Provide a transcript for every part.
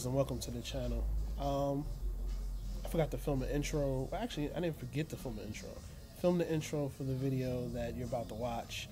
guys, and welcome to the channel. Um, I forgot to film an intro. Actually, I didn't forget to film an intro. Film the intro for the video that you're about to watch.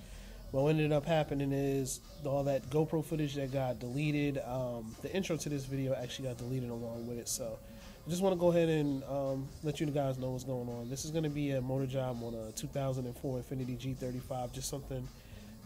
What ended up happening is all that GoPro footage that got deleted. Um, the intro to this video actually got deleted along with it. So I just want to go ahead and um, let you guys know what's going on. This is going to be a motor job on a 2004 Infiniti G35. Just something,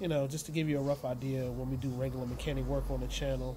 you know, just to give you a rough idea when we do regular mechanic work on the channel.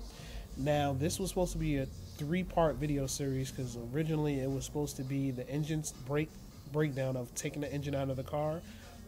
Now, this was supposed to be a three-part video series because originally it was supposed to be the engine's break breakdown of taking the engine out of the car.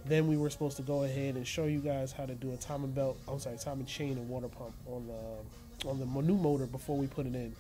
Then we were supposed to go ahead and show you guys how to do a timing belt, I'm sorry, timing chain and water pump on the on the new motor before we put it in.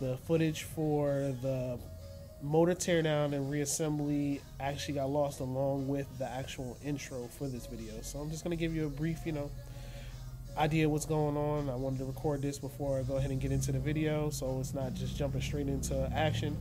The footage for the motor teardown and reassembly actually got lost along with the actual intro for this video. So I'm just gonna give you a brief, you know, idea what's going on. I wanted to record this before I go ahead and get into the video, so it's not just jumping straight into action.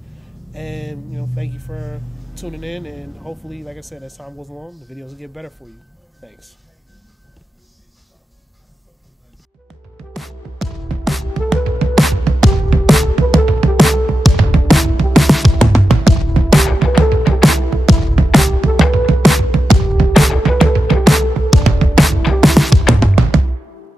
And you know, thank you for tuning in, and hopefully, like I said, as time goes along, the videos will get better for you. Thanks.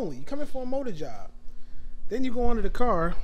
Only. You coming for a motor job, then you go under the car.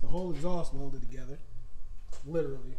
The whole exhaust welded together, literally.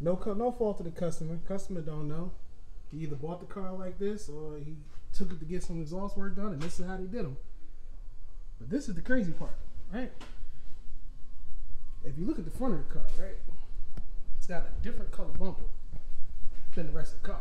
No, no fault of the customer. Customer don't know. He either bought the car like this, or he took it to get some exhaust work done, and this is how they did them. But this is the crazy part, right? If you look at the front of the car, right? It's got a different color bumper than the rest of the car.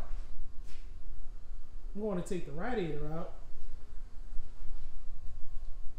I'm going to take the radiator out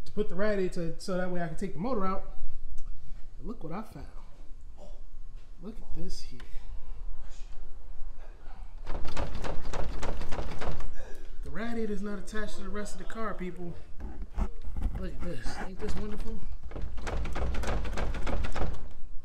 to put the radiator so that way I can take the motor out. And look what I found. Look at this here. The radiator is not attached to the rest of the car, people. Look at this. Ain't this wonderful?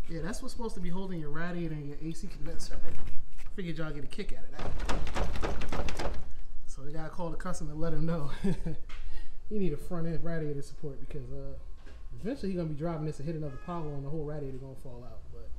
Yeah, that's what's supposed to be holding your radiator and your AC condenser. I figured y'all get a kick out of that. So we gotta call the customer and let him know. he need a front end radiator support because uh, eventually he's gonna be driving this and hit another pothole and the whole radiator gonna fall out. But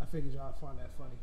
I figured y'all find that funny.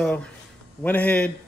So went ahead,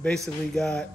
basically got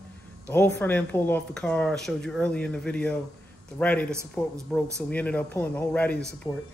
the whole front end pulled off the car. I showed you early in the video. The radiator support was broke, so we ended up pulling the whole radiator support.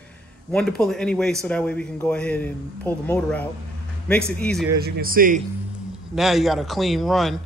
Wanted to pull it anyway, so that way we can go ahead and pull the motor out. Makes it easier, as you can see. Now you got a clean run.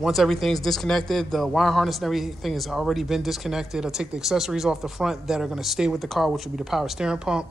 Once everything's disconnected, the wire harness and everything has already been disconnected. I'll take the accessories off the front that are going to stay with the car, which will be the power steering pump.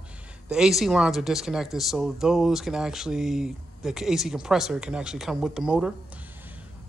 The AC lines are disconnected, so those can actually, the AC compressor can actually come with the motor.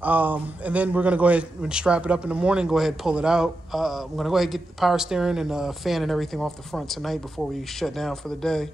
Um, and then we're going to go ahead and strap it up in the morning, go ahead pull it out. Uh, I'm going to go ahead and get the power steering and the fan and everything off the front tonight before we shut down for the day.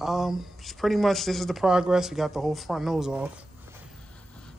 Um, pretty much this is the progress. We got the whole front nose off.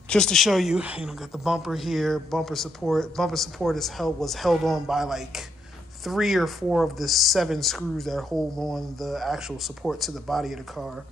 Just to show you, you know, got the bumper here, bumper support. Bumper support is held was held on by like three or four of the seven screws that hold on the actual support to the body of the car.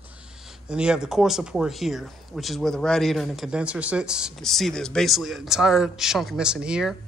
And you have the core support here, which is where the radiator and the condenser sits. You can see there's basically an entire chunk missing here.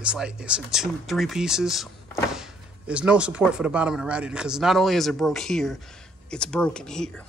It's like it's in two, three pieces. There's no support for the bottom of the radiator because not only is it broke here, it's broken here.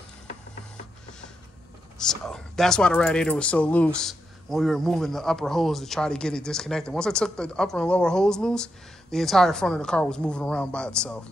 So that's why the radiator was so loose when we were moving the upper hose to try to get it disconnected. Once I took the upper and lower hose loose, the entire front of the car was moving around by itself.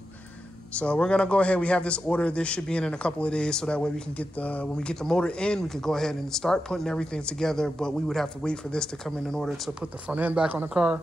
So we're gonna go ahead. We have this order. This should be in in a couple of days, so that way we can get the when we get the motor in, we can go ahead and start putting everything together. But we would have to wait for this to come in in order to put the front end back on the car.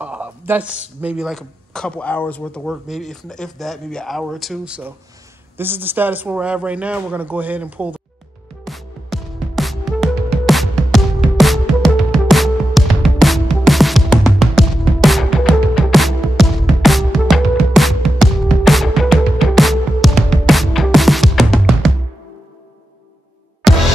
Uh, that's maybe like a couple hours worth of work, maybe if if that, maybe an hour or two. So this is the status where we're at right now. We're gonna go ahead and pull. The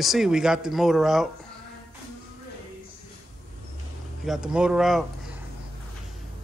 can see, we got the motor out. We got the motor out.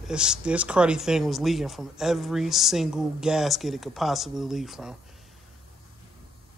This this cruddy thing was leaking from every single gasket it could possibly leak from.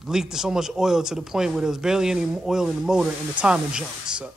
Leaked so much oil to the point where there was barely any oil in the motor and the timing jumped. So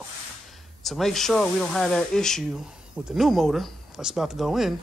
to make sure we don't have that issue with the new motor that's about to go in,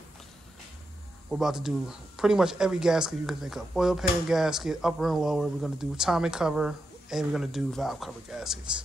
we're about to do pretty much every gasket you can think of. Oil pan gasket, upper and lower. We're going to do timing cover, and we're going to do valve cover gaskets.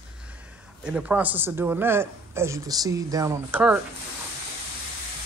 In the process of doing that, as you can see down on the cart,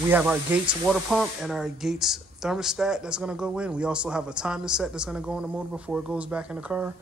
we have our Gates water pump and our Gates thermostat that's going to go in. We also have a timer set that's going to go in the motor before it goes back in the car.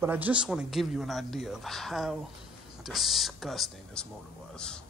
But I just want to give you an idea of how disgusting this motor was.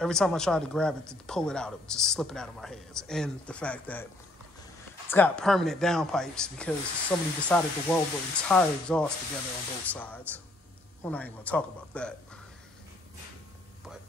Every time I tried to grab it to pull it out, it would just slip it out of my hands. And the fact that it's got permanent downpipes because somebody decided to weld the entire exhaust together on both sides. We're not even to talk about that. But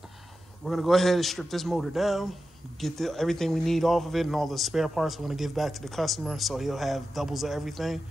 we're to go ahead and strip this motor down. get the, everything we need off of it and all the spare parts we're to give back to the customer so he'll have doubles of everything.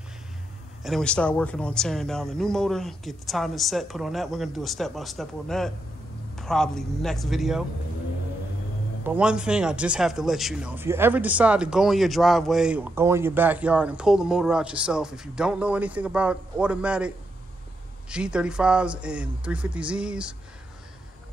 And then we start working on tearing down the new motor, get the timing set, put on that. We're to do a step by step on that, probably next video. But one thing I just have to let you know if you ever decide to go in your driveway or go in your backyard and pull the motor out yourself, if you don't know anything about automatic G35s and 350Zs,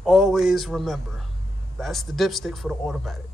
always remember that's the dipstick for the automatic.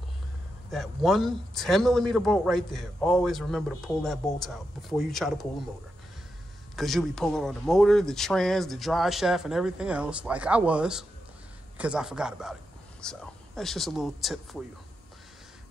That one 10 millimeter bolt right there, always remember to pull that bolt out before you try to pull the motor. Because you'll be pulling on the motor, the trans, the drive shaft, and everything else, like I was, because I forgot about it. So that's just a little tip for you.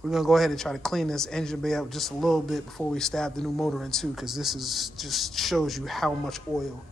We're gonna go ahead and try to clean this engine bay up just a little bit before we stab the new motor in too, because this is just shows you how much oil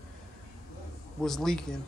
was leaking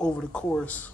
over the course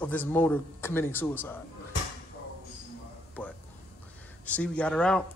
of this motor committing suicide. But see, we got her out.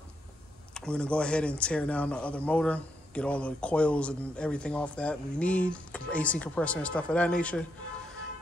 We're gonna go ahead and tear down the other motor, get all the coils and everything off that we need, AC compressor and stuff of that nature.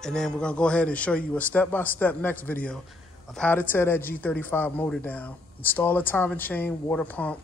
And then we're gonna go ahead and show you a step-by-step next video of how to tear that G35 motor down, install a timing chain, water pump,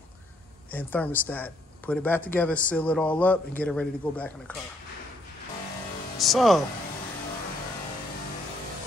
and thermostat. Put it back together, seal it all up, and get it ready to go back in the car. So,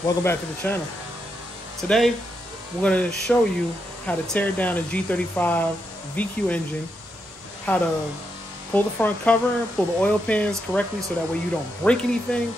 welcome back to the channel. Today, we're gonna show you how to tear down a G35 VQ engine, how to pull the front cover, pull the oil pans correctly so that way you don't break anything.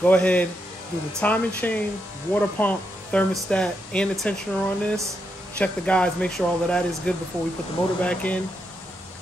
Go ahead, do the timing chain, water pump, thermostat, and the tensioner on this. Check the guides, make sure all of that is good before we put the motor back in.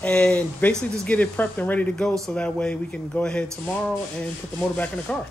And basically just get it prepped and ready to go so that way we can go ahead tomorrow and put the motor back in the car.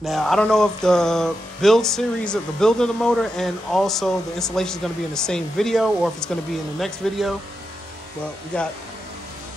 Now, I don't know if the build series of the build of the motor and also the installation is going to be in the same video or if it's going to be in the next video. But we got,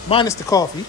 minus the coffee,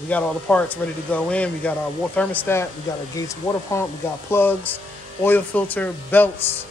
we got all the parts ready to go in. We got our thermostat, we got our Gates water pump, we got plugs, oil filter, belts.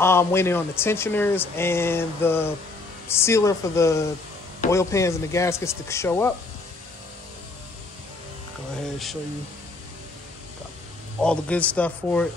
I'm waiting on the tensioners and the sealer for the oil pans and the gaskets to show up. Go ahead and show you all the good stuff for it.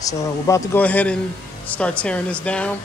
So we're about to go ahead and start tearing this down.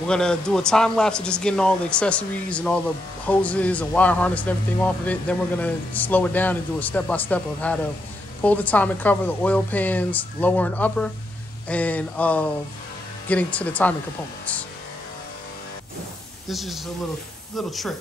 We're gonna do a time lapse of just getting all the accessories and all the hoses and wire harness and everything off of it. Then we're gonna slow it down and do a step by step of how to pull the timing cover, the oil pans, lower and upper, and uh, getting to the timing components. This is just a little little trick.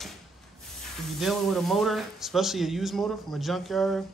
If you're dealing with a motor, especially a used motor from a junkyard,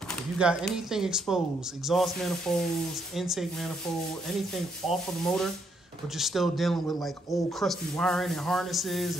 if you got anything exposed, exhaust manifolds, intake manifold, anything off of the motor, but you're still dealing with like old crusty wiring and harnesses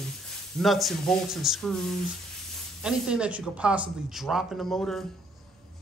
and nuts and bolts and screws, anything that you could possibly drop in the motor,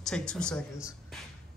take two seconds.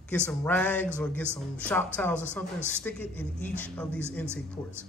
Get some rags or get some shop towels or something, stick it in each of these intake ports.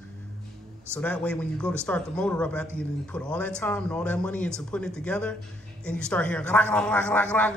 So that way when you go to start the motor up after you put all that time and all that money into putting it together, and you start hearing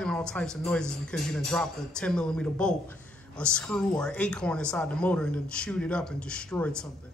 and all types of noises because you done dropped a 10 millimeter bolt, a screw or acorn inside the motor and then chewed it up and destroyed something.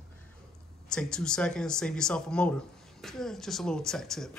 Take two seconds, save yourself a motor. Eh, just a little tech tip.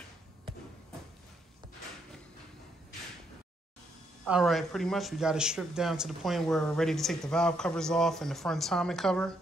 All right, pretty much we got it stripped down to the point where we're ready to take the valve covers off and the front timing cover.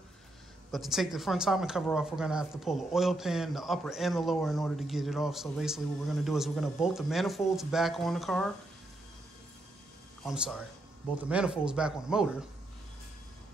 But to take the front timing cover off, we're gonna have to pull the oil pan, the upper and the lower in order to get it off. So basically what we're gonna do is we're gonna bolt the manifolds back on the car. I'm sorry, bolt the manifolds back on the motor.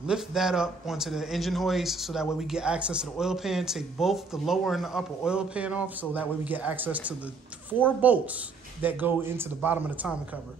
Lift that up onto the engine hoist so that way we get access to the oil pan. Take both the lower and the upper oil pan off so that way we get access to the four bolts that go into the bottom of the timing cover.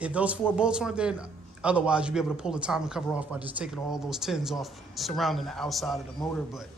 If those four bolts weren't there, Otherwise, you'll be able to pull the timing cover off by just taking all those tins off surrounding the outside of the motor. But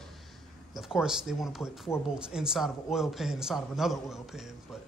of course, they want to put four bolts inside of an oil pan, inside of another oil pan. But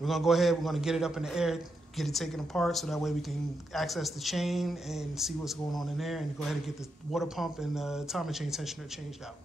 we're going to go ahead, we're going to get it up in the air, get it taken apart so that way we can access the chain and see what's going on in there and go ahead and get the water pump and the timing chain tensioner changed out.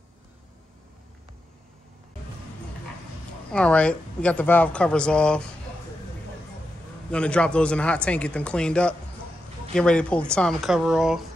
All right, we got the valve covers off. Gonna drop those in the hot tank, get them cleaned up. Getting ready to pull the timing cover off.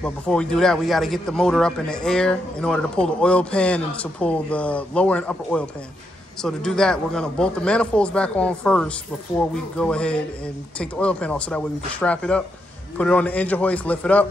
But before we do that, we got to get the motor up in the air in order to pull the oil pan and to pull the lower and upper oil pan. So to do that, we're to bolt the manifolds back on first before we go ahead and take the oil pan off so that way we can strap it up Put it on the engine hoist, lift it up,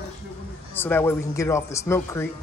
so that way we can get it off this milk crate.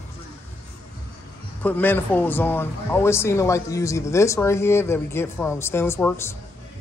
Put manifolds on. I always seem to like to use either this right here that we get from Stainless Works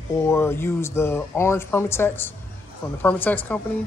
or use the orange Permatex from the Permatex company.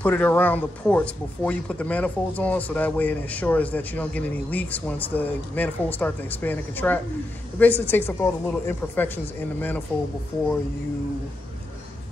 Put it around the ports before you put the manifolds on so that way it ensures that you don't get any leaks once the manifolds start to expand and contract. It basically takes up all the little imperfections in the manifold before you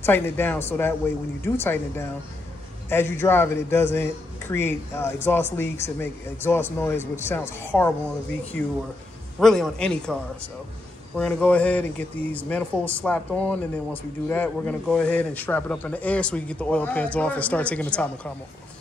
tighten it down so that way when you do tighten it down, as you drive it, it doesn't create uh, exhaust leaks and make exhaust noise, which sounds horrible on a VQ or really on any car. So we're gonna go ahead and get these manifolds slapped on, and then once we do that, we're gonna go ahead and strap it up in the air so we can get the oil pans off and start taking the time to come off.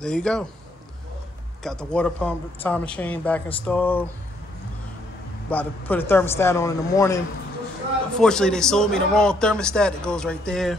There you go. Got the water pump timer chain back installed. About to put a thermostat on in the morning. Unfortunately, they sold me the wrong thermostat. It goes right there.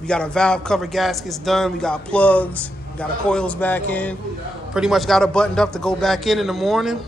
We got our valve cover gaskets done. We got plugs. Got our coils back in. Pretty much got it buttoned up to go back in in the morning.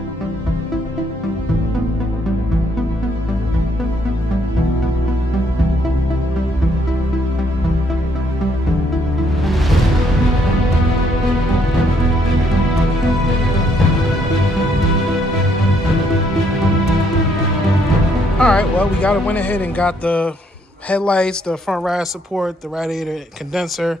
Got. Went ahead and got the headlights, the front rad support, the radiator condenser,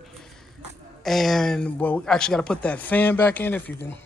and well, we actually got to put that fan back in. If you can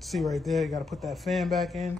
see right there, you got to put that fan back in,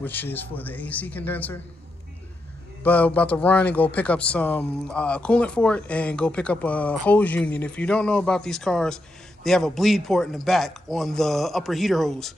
which is for the AC condenser. But about to run and go pick up some uh, coolant for it and go pick up a hose union. If you don't know about these cars, they have a bleed port in the back on the upper heater hose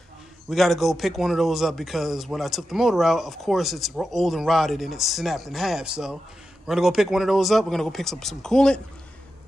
we got to go pick one of those up because when I took the motor out, of course, it's old and rotted and it's snapped in half. So we're going to go pick one of those up. We're going to go pick up some coolant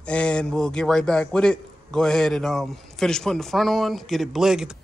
and we'll get right back with it. Go ahead and um, finish putting the front on, get it bled. Get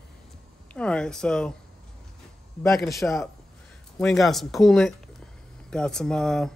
All right, so back in the shop. Wayne got some coolant, got some, uh,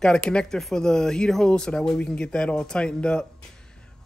got a connector for the heater hose so that way we can get that all tightened up.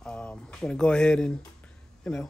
Um, I'm going to go ahead and, you know,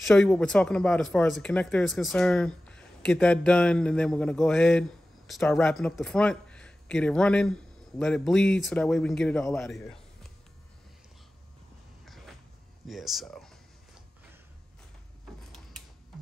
show you what we're talking about as far as the connector is concerned. Get that done, and then we're gonna go ahead, start wrapping up the front, get it running, let it bleed, so that way we can get it all out of here. Yeah, so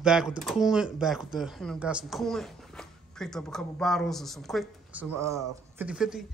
back with the coolant, back with the you know got some coolant, picked up a couple bottles of some quick some uh 50-50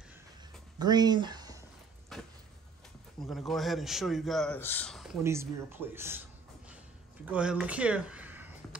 green. We're gonna go ahead and show you guys what needs to be replaced. You go ahead and look here,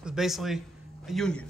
it's basically a union.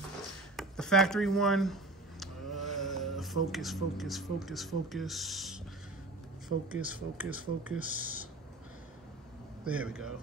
The factory one, uh, focus, focus, focus, focus, focus, focus, focus. There we go.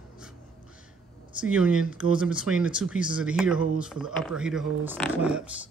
It's a union, goes in between the two pieces of the heater hose for the upper heater hose, the clamps.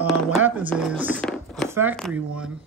Uh, what happens is the factory one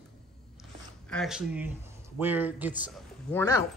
actually where it gets worn out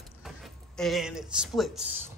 and it splits.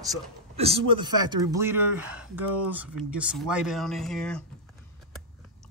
So this is where the factory bleeder goes. If we can get some light down in here.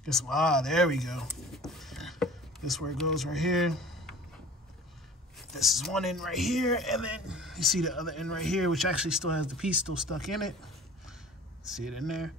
Get some, ah, there we go. This is where it goes right here. This is one end right here, and then you see the other end right here, which actually still has the piece still stuck in it. See it in there.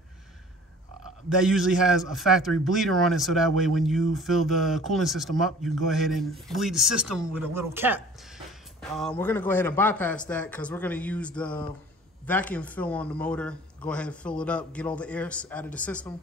Uh, that usually has a factory bleeder on it, so that way when you fill the cooling system up, you can go ahead and bleed the system with a little cap. Um, we're gonna go ahead and bypass that because we're gonna use the vacuum fill on the motor. Go ahead and fill it up, get all the air out of the system.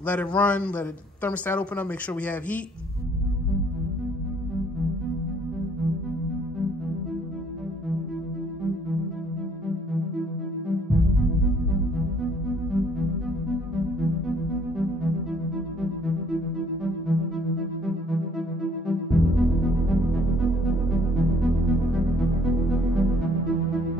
Let it run, let it thermostat open up, make sure we have heat.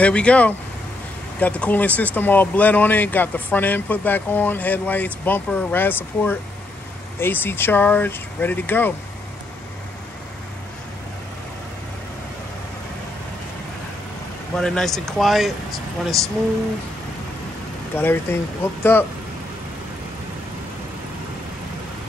Here we go. Got the cooling system all bled on it. Got the front end put back on. Headlights, bumper, rad support, AC charged, ready to go. running nice and quiet. It's running smooth. Got everything hooked up.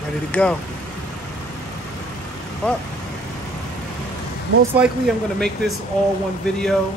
Ready to go. Well, most likely I'm gonna make this all one video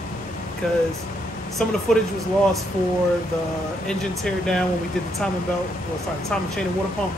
because some of the footage was lost for the engine tear down when we did the timing belt, or sorry, timing chain and water pump.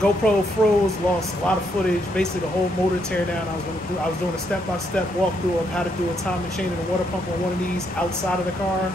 GoPro froze, lost a lot of footage. Basically, the whole motor tear down. I was gonna do, I was doing a step by step walkthrough of how to do a timing chain and a water pump on one of these outside of the car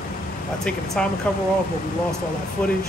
by taking the timing cover off, but we lost all that footage.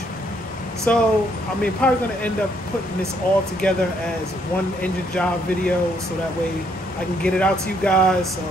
So, I mean, probably gonna end up putting this all together as one engine job video, so that way I can get it out to you guys. So,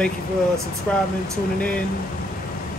thank you for subscribing, tuning in.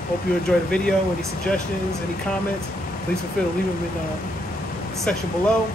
Hope you enjoyed the video. Any suggestions, any comments, please feel free to leave them in the section below.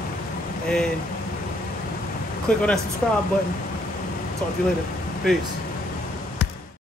And click on that subscribe button. Talk to you later. Peace.